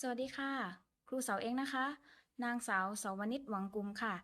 สวัสดีค่ะ ครูเสาเองนะคะ นางสาวเสาวนิชหวังกุมค่ะ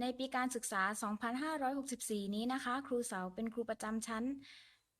ในปีการศึกษา 2564 นี้นะคะ ครูเสาเป็นครูประจำชั้น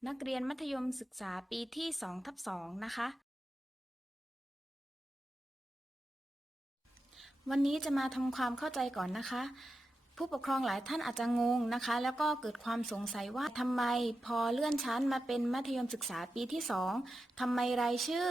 นักเรียนมัธยมศึกษาปีที่2ทับ2นะคะ วันนี้จะมาทำความเข้าใจก่อนนะคะ ผู้ปกครองหลายท่านอาจจะงงนะคะ แล้วก็เกิดความสงสัยว่าทำไมพอเลื่อนชั้นมาเป็นมัธยมศึกษาปีที่2ทำไมรายชื่อ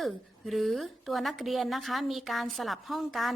หรือตัวนักเรียนนะคะมีการสลับห้องกัน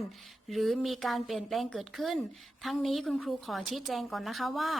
หรือมีการเปลี่ยนแปลงเกิดขึ้น ทั้งนี้คุณครูขอชี้แจงก่อนนะคะว่า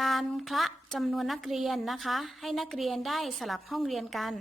การคละจำนวนนักเรียนนะคะ ให้นักเรียนได้สลับห้องเรียนกัน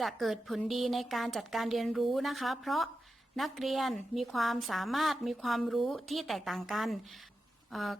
จะเกิดผลดีในการจัดการเรียนรู้นะคะ เพราะนักเรียนมีความสามารถมีความรู้ที่แตกต่างกัน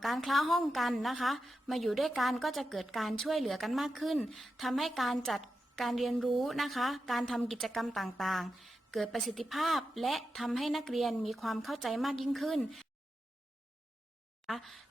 การคละห้องกันนะคะ มาอยู่ด้วยกันก็จะเกิดการช่วยเหลือกันมากขึ้นทำให้การจัด การเรียนรู้นะคะ การทำกิจกรรมต่างๆ เกิดประสิทธิภาพและทำให้นักเรียนมีความเข้าใจมากยิ่งขึ้น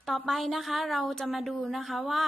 ต่อไปนะคะเราจะมาดูนะคะว่า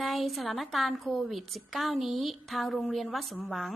ในสถานการณ์โควิด -19 นี้ ทางโรงเรียนวัดสมหวัง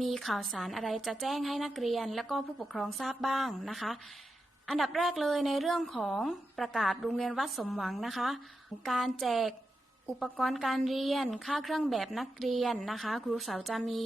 มีข่าวสารอะไรจะแจ้งให้นักเรียน และก็ผู้ปกครองทราบบ้างนะคะอันดับแรกเลยในเรื่องของประกาศโรงเรียนวัดสมหวังนะคะ การแจก อุปกรณ์การเรียน ค่าเครื่องแบบนักเรียนนะคะ ครูเสาจะมี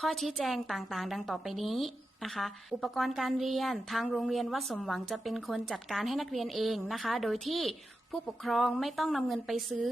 ข้อชี้แจงต่างๆ ดังต่อไปนี้นะคะ อุปกรณ์การเรียนทางโรงเรียนวัดสมหวังจะเป็นคนจัดการให้นักเรียนเองนะคะ โดยที่ผู้ปกครองไม่ต้องนำเงินไปซื้อ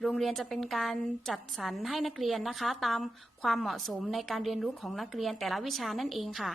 โรงเรียนจะเป็นการจัดสรรให้นักเรียนนะคะ ตามความเหมาะสมในการเรียนรู้ของนักเรียนแต่ละวิชานั่นเองค่ะ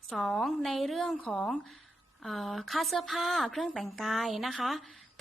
2. ในเรื่องของออค่าเสื้อผ้าเครื่องแต่งกายนะคะ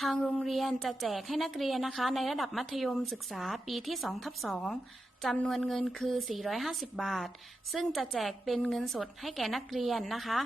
ทางโรงเรียนจะแจกให้นักเรียนนะคะ ในระดับมัธยมศึกษาปีที่2ทับ2จำนวนเงินคือ 450 บาท ซึ่งจะแจกเป็นเงินสดให้แก่นักเรียนนะคะ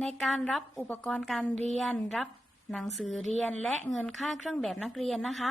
ในการรับอุปกรณ์การเรียน รับหนังสือเรียนและเงินค่าเครื่องแบบนักเรียนนะคะ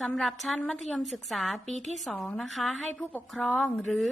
สำหรับชั้นมัธยมศึกษาปีที่2นะคะ ให้ผู้ปกครองหรือ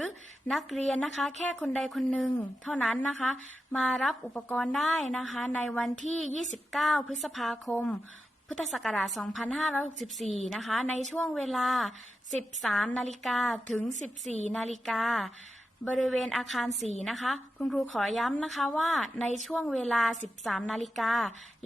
นักเรียนนะคะ แค่คนใดคนหนึ่งเท่านั้นนะคะ มารับอุปกรณ์ได้นะคะ ในวันที่ 29 พฤษภาคม พุทธศักราช 2564 นะคะ ในช่วงเวลา 13 นาฬิกาถึง 14 นาฬิกาบริเวณอาคาร4นะคะ คุณครูขอย้ำนะคะว่าในช่วงเวลา 13 นาฬิกา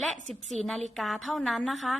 และ 14 นาฬิกาเท่านั้นนะคะ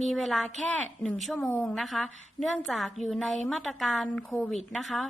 มีเวลาแค่ 1 ชั่วโมงนะคะ เนื่องจากอยู่ในมาตรการโควิดนะคะ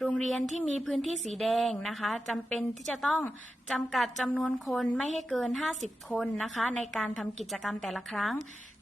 โรงเรียนที่มีพื้นที่สีแดงนะคะจำเป็นที่จะต้องจำกัดจำนวนคนไม่ให้เกิน 50 คนนะคะ ในการทำกิจกรรมแต่ละครั้ง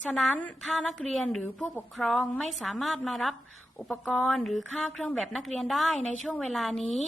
ฉะนั้นถ้านักเรียนหรือผู้ปกครองไม่สามารถมารับอุปกรณ์ หรือค่าเครื่องแบบนักเรียนได้ในช่วงเวลานี้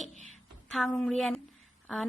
ทางโรงเรียน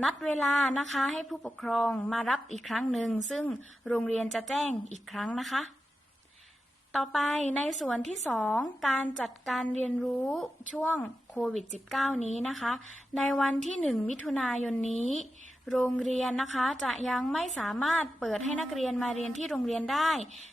นัดเวลานะคะให้ผู้ปกครองมารับอีกครั้งหนึ่ง ซึ่งโรงเรียนจะแจ้งอีกครั้งนะคะ ต่อไปในส่วนที่ 2 การจัดการเรียนรู้ช่วงโควิด -19 นี้นะคะ ในวันที่ 1 มิถุนายนนี้ โรงเรียนนะคะจะยังไม่สามารถเปิดให้นักเรียนมาเรียนที่โรงเรียนได้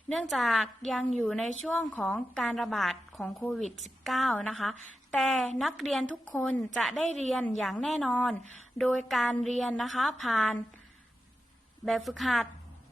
เนื่องจากยังอยู่ในช่วงของการระบาดของโควิด -19 นะคะ แต่นักเรียนทุกคนจะได้เรียนอย่างแน่นอน โดยการเรียนนะคะผ่านแบบฝึกหัด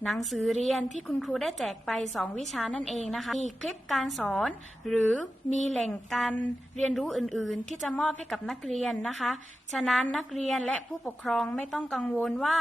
หนังสือเรียนที่คุณครูได้แจกไป 2 วิชานั่นเองนะคะ มีคลิปการสอน หรือมีแหล่งการเรียนรู้อื่นๆ ที่จะมอบให้กับนักเรียนนะคะ ฉะนั้นนักเรียนและผู้ปกครองไม่ต้องกังวลว่า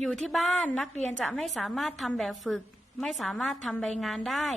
อยู่ที่บ้านนักเรียนจะไม่สามารถทำแบบฝึก ไม่สามารถทำใบงานได้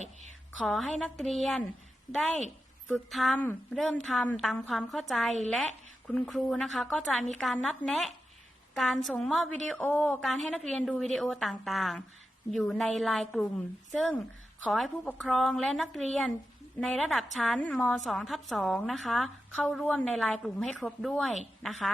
ขอให้นักเรียนได้ฝึกทำเริ่มทำตามความเข้าใจและคุณครูนะคะ ก็จะมีการนัดแนะ การส่งมอบวิดีโอ การให้นักเรียนดูวิดีโอต่างๆ อยู่ในไลน์กลุ่ม ซึ่งขอให้ผู้ปกครองและนักเรียนในระดับชั้นม 2 ทับ2นะคะ เข้าร่วมในไลน์กลุ่มให้ครบด้วยนะคะ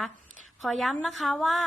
อย้ำนะคะว่า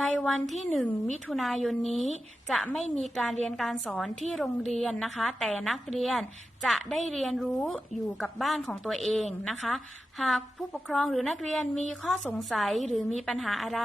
ในวันที่ 1 มิถุนายนนี้ จะไม่มีการเรียนการสอนที่โรงเรียนนะคะ แต่นักเรียนจะได้เรียนรู้อยู่กับบ้านของตัวเองนะคะ หากผู้ปกครองหรือนักเรียนมีข้อสงสัยหรือมีปัญหาอะไร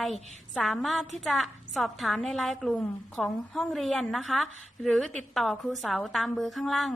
สามารถที่จะสอบถามในไลน์กลุ่มของห้องเรียนนะคะ หรือติดต่อครูเสาตามเบอร์ข้างล่าง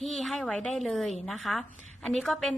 ที่ให้ไว้ได้เลยนะคะ อันนี้ก็เป็น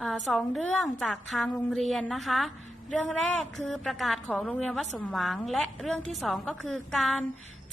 ออสองเรื่องจากทางโรงเรียนนะคะ เรื่องแรกคือประกาศของโรงเรียนวัดสมหวัง และเรื่องที่สองก็คือการ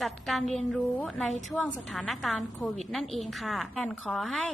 จัดการเรียนรู้ในช่วงสถานการณ์โควิดนั่นเองค่ะแอนขอให้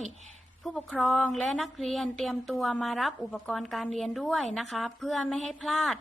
ผู้ปกครองและนักเรียนเตรียมตัวมารับอุปกรณ์การเรียนด้วยนะคะ เพื่อไม่ให้พลาด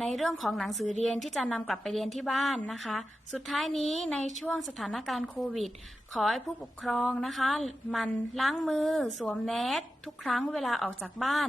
ในเรื่องของหนังสือเรียนที่จะนำกลับไปเรียนที่บ้านนะคะ สุดท้ายนี้ในช่วงสถานการณ์โควิด ขอให้ผู้ปกครองนะคะ มันล้างมือ สวมแมสทุกครั้งเวลาออกจากบ้าน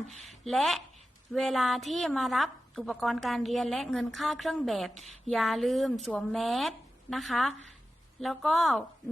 และ เวลาที่มารับอุปกรณ์การเรียนและเงินค่าเครื่องแบบ อย่าลืมสวมแมสนะคะ แล้วก็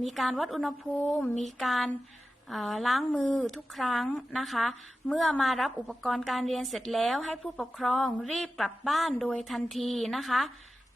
มีการวัดอุณหภูมิ มีการล้างมือทุกครั้งนะคะ เมื่อมารับอุปกรณ์การเรียนเสร็จแล้วให้ผู้ปกครองรีบกลับบ้านโดยทันทีนะคะ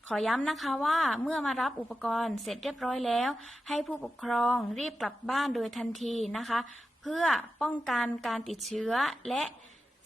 ขอย้ำนะคะว่าเมื่อมารับอุปกรณ์เสร็จเรียบร้อยแล้ว ให้ผู้ปกครองรีบกลับบ้านโดยทันทีนะคะ เพื่อป้องกันการติดเชื้อและ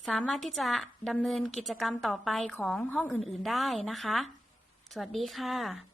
สามารถที่จะดำเนินกิจกรรมต่อไปของห้องอื่น ๆ ได้นะคะ สวัสดีค่ะ